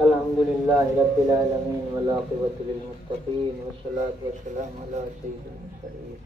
الحمد لله رب العالمين والعاقبة للمتقين والصلاة والسلام على سيد المرسلين.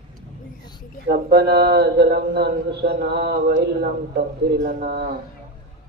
ربنا ظلمنا أنفسنا وإن لم تغفر لنا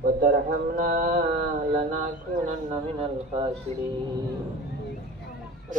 وترحمنا لنكونن من الخاسرين.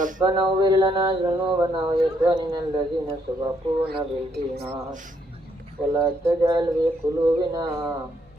ربنا اغفر لنا ذنوبنا وإخواننا الذين سبقونا بالإيمان. ولا تجعل في قلوبنا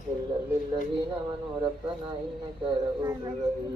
غلا للذين آمنوا ربنا إنك رؤوف رحيم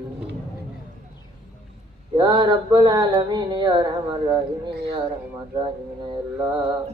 يا رب العالمين يا أرحم الراحمين يا أرحم الراحمين يا الله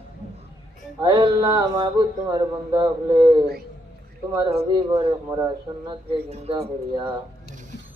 আয় আল্লাহ মাহবুব তোমার বন্দা হলে তোমার হবিব আর মোরা সুন্নত রে জিন্দা করিয়া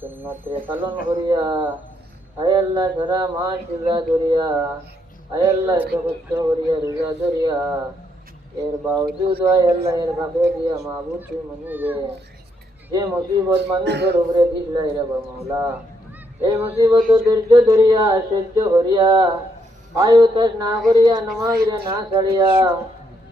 সুন্নত রে পালন করিয়া আয় আল্লাহ সারা মাস রোজা ধরিয়া আয় আল্লাহ এত কষ্ট করিয়া রোজা ধরিয়া এর বাবজুদ আল্লাহ, এর ভাবে দিয়া মাহবুব তুই মনি রে যে মুসিবত মানুষের উপরে দিলাই রে মৌলা এই মুসিবত ধৈর্য ধরিয়া, সহ্য করিয়া, আয়ু তেজ না করিয়া নমাজ রে না ছাড়িয়া।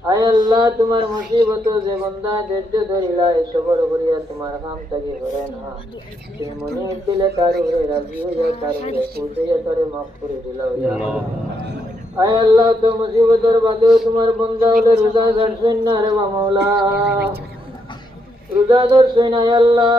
আয় আল্লাহ, তোমার মুসিবত যে বন্দা ধৈর্য ধরিলা এই সবর করিয়া তোমার কাম তাকে করে না। সে মনে দিলে তার উপরে রাজি হইয়া, তার উপরে পৌঁছাইয়া তারে মাফ করে দিলা। আয় আল্লাহ তো মুসিবতের বাদেও তোমার বন্দা হলে রোজা ধরছেন না রে বা মৌলা। রোজা ধরছেন আয় আল্লাহ।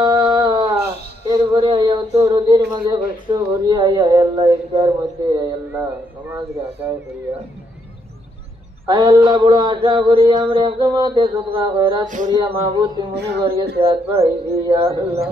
এরপরে আয়া তো রোদের মাঝে কষ্ট করিয়া আয় আল্লাহ ঈদগার মধ্যে আয় আল্লাহ সমাজ আশায় করিয়া আয় আল্লাহ। বড় আশা করি আমরা একজমাতে সদকা খয়রাত করিয়া মাহবুব তুমি করিয়া সাথ বাড়াইছি ইয়া আল্লাহ।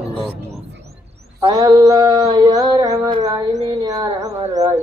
আয় আল্লাহ ইয়া রহমান রাহিমিন ইয়া রহমান আয়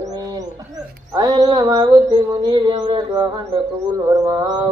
আল্লাহ মাহবুব তুই মুনির আমরা দোয়া খান্ডে কবুল ফরমাও।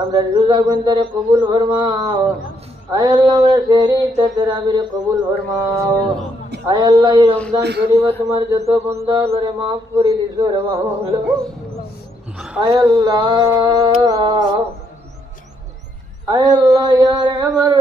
আমরা রোজা বন্ধরে কবুল ফরমাও। আয় আল্লাহ আমরা শহরি তরাবিরে কবুল ফরমাও। আয় আল্লাহ এই রমজান শরীফ তোমার যত বন্ধা লরে মাফ করে দিছো রে মাহবুব আয় আল্লাহ আয় আল্লাহ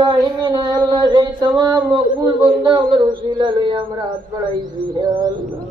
রাহিমিন আয় সেই তমাম মকবুল বন্ধা আমরা রসুলা লই আমরা হাত বাড়াইছি আল্লাহ।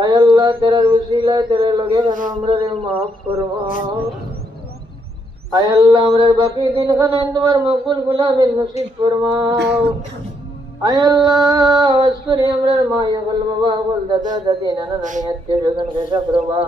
আয় আল্লাহ, তেরার উসিলা তেরার লগে যেন আমরা রে মাফ ফরমাও আয় আল্লাহ আমরার বাকি দিন খানে তোমার মকবুল গুলামের নসিব ফরমাও আয় আল্লাহ আজকরি আমরার মা বল বাবা বল দাদা, দাদি, নানা, নানি, আত্মীয় স্বজন কেসা প্রভা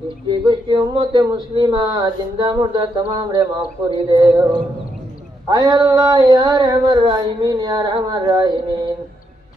গোষ্ঠী গোষ্ঠী, উম্মতে মুসলিমা, জিন্দা, মুর্দা, তমাম রে মাফ করি দে আয় ইয়ার আমার রাহিমিন ইয়ার আমার রাহিমিন।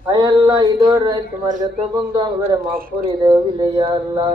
আয় আল্লাহ ঈদর রায় তোমার যত বন্ধু আমাদের মাফ করে দেও বিলে আল্লাহ।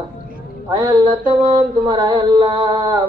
আয় আল্লাহ তমাম তোমার আয় আল্লাহ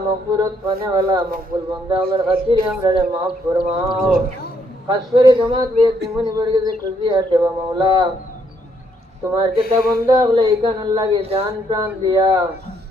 মকবুরত পানেওয়ালা মকবুল বন্ধা আমার খাতিরে আমরা রে মাফ ফরমাও। খাস করে জমাত লিয়ে তিমনি বর্গে যে খুশি আর দেবা মাওলা। তোমার যেটা বন্ধা হলে ইকান আল্লাহকে জান প্রাণ দিয়া।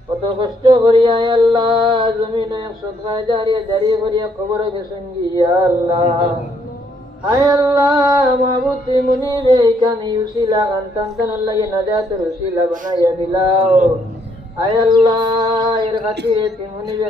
কত কষ্ট করিয়া আল্লাহ, জমিনে সদকায় জারিয়া জারিয়ে করিয়া খবর গেছেন গিয়া আল্লাহ। আয় আল্লাহ মাহবুব তুই মুনির, এইখানে ইউসিলা গান কান্তানের লাগে নাজাতের উসিলা বানাইয়া দিলাও। আয় আল্লাহ, এর খাতিরে তুই মুনিরে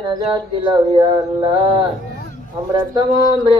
আমরা তমাম রে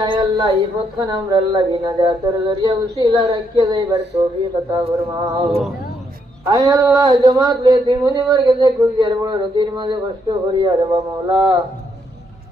এই পক্ষণ আমরা আল্লাহ বিনা জাতর জরিয়া উসিলা রাখিয়ে যাইবার সবই আয় আল্লাহ, জমাত রে তুই মুনিবার কাছে খুঁজিয়ার বড় রতির মাঝে কষ্ট করিয়া বা মৌলা।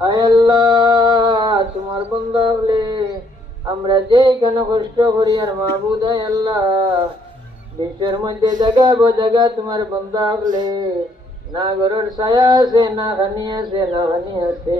আয়াল্লা তোমার বন্ধা বলে আমরা যে কেন কষ্ট করি আর মাহবুদ আল্লাহ, বিশ্বের মধ্যে জায়গা গো জায়গা তোমার বন্দা বলে না গরুর ছায়া আছে, না হানি আছে, না হানি আছে।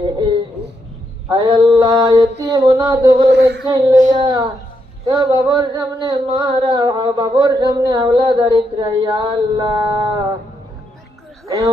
আয় আল্লাহ এটি মোনা দখল করছেন লইয়া। কেউ বাবর সামনে মারা, বাবর সামনে আওলা দারিদ্র ইয়া আল্লাহ।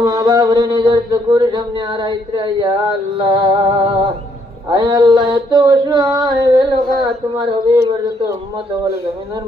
মা বাবরে নিজের চকুর সামনে আড়াইত্র ইয়া আল্লাহ। আয় আল্লাহ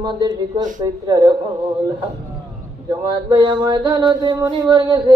মধ্যে গেছে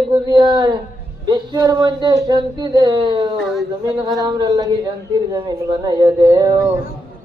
বিশ্বের মধ্যে শান্তি দেও জমিন আমরা লাগি শান্তির জমিন বানাইয়া দেও।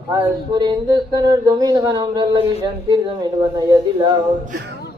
আর পুরো হিন্দুস্তানের জমিন খান আমরা লাগি শান্তির জমিন বানাইয়া দিলাও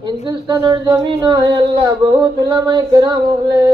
হিন্দুস্তানের জমিন হয় আল্লাহ, বহুত উলামাই কেরাম হলে।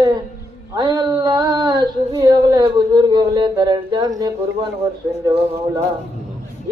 আয় আল্লাহ সুফি হলে বুজুর্গ হলে তার জান যে কুরবান করছেন দেব মাওলা।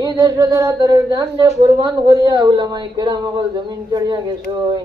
এই দেশ যারা তার জান যে কুরবান করিয়া উলামাই কেরাম হল জমিন চড়িয়া গেছেন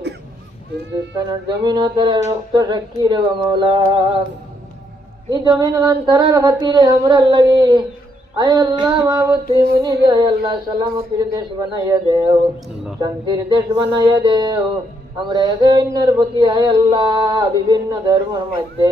হিন্দুস্তানের জমিন তারা রক্ত সাক্ষী রে মাওলা। এই জমিন গান তারার খাতিরে আমরা লাগি আয় আল্লাহ মাহবুদ তুই মুনি আয় আল্লাহ সালামতির দেশ বানাইয়া দেও শান্তির দেশ বানাইয়া দেও। আমরা একে অন্যের প্রতি আয় আল্লাহ বিভিন্ন ধর্মের মধ্যে।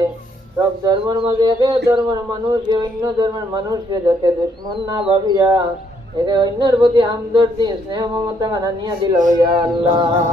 সব ধর্মের মাঝে একে ধর্মের মানুষ অন্য ধর্মের মানুষকে যাতে দুশ্মন না ভাবিয়া, একে অন্যের প্রতি হামদর্দি স্নেহ, মমতা বানানিয়া দিল ইয়া আল্লাহ।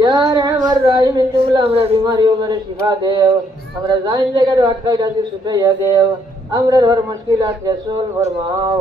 ইয়ার আমার রাহিম তুমলা আমরা বিমারি ওমরে শিফা দেও। আমরা জাইন জায়গার আটকাই রাজি সুটাইয়া দেও। আমরা ঘর মুশকিলাত রসুল ফরমাও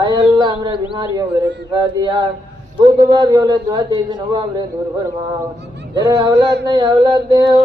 আয় আল্লাহ, আমরা বিমারি ওমরে শিফা দিয়া। বাবি হলে দোয়া চাইছেন হব আমরা দূর ফরমাও যারা আওলাদ নাই আওলাদ দেও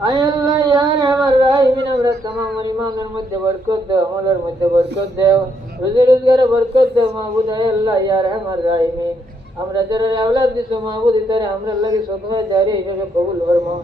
আয় আল্লাহ ইয়ার আমার রাহিমিন আমরা তামাম ইমামের মধ্যে বরকত দেও আমলের মধ্যে বরকত দেও রুজি রোজগারে বরকত দেও মাহবুদ আয় আল্লাহ ইয়ার আমার রাহিমিন আমরা যারা আওলাদ দিছো মাহবুদ তারে আমরা লাগে সদমায় দাঁড়িয়ে এইভাবে কবুল ফরমাও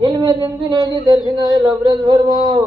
ইলমে দিন দি দর্শন আয় লবরজ ফরমাও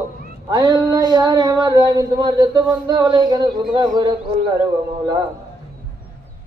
আয় আল্লাহ ইয়ার আমার রাহিমিন তোমার যত বন্ধ হলে এখানে সদকা ফেরত করলা রে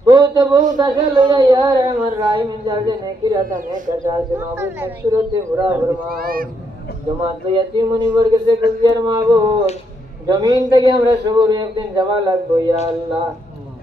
গো মাওলা বহুত বহুত আশা লইয়া ইয়ার আমার রাহিমিন যাদের নেকির আতা নেক আশা আছে মাহবুদ নেকসুরতে ভরা ফরমাও জমাত লইয়া তুই মনি বর্গ সে গুজিয়ার মাহবুদ জমিন থেকে আমরা সবর একদিন যাওয়া লাগবো ইয়া আল্লাহ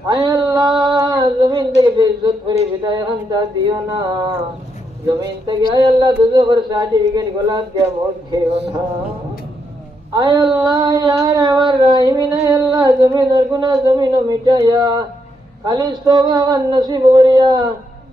আয় আল্লাহ জমিন থেকে বেইজ্জত করে বিদায় এখন তা দিও না জমিন থেকে আয় আল্লাহ দুজো করে সার্টিফিকেট গোলাপ দিয়া মোট দিও না আয় আল্লাহ ইয়ার আমার রাহিমিন আয় আল্লাহ জমিনের গুনা জমিন মিটাইয়া খালি স্তোবাগান নসিব করিয়া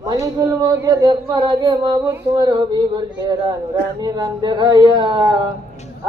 মালিকুল মৌকে দেখবার আগে মাহবুদ তোমার হবিবর চেহারা নুরানি গান দেখাইয়া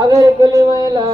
আগের কলিমা লা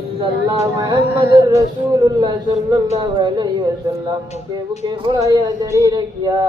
ইল্লাল্লাহ মুহাম্মাদুর রাসূলুল্লাহ সাল্লাল্লাহু আলাইহি ওয়াসাল্লাম। মুখে বুকে ফড়াইয়া জারি রাখিয়া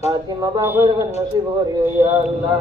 খাতিমা বাখর গান নসিব করিও ইয়া আল্লাহ।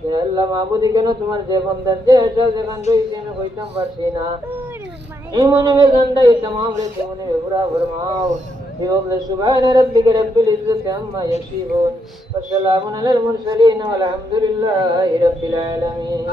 হে আল্লাহ মাহবুদি কেন তোমার যে বন্দার যে এটা যেখান রয়েছে না কইতাম পারছি না। إيمان بغندا تمام لتمن ببرا فرماو بفضل سبحان ربك رب العزة عما يصفون وسلام على المرسلين والحمد لله رب العالمين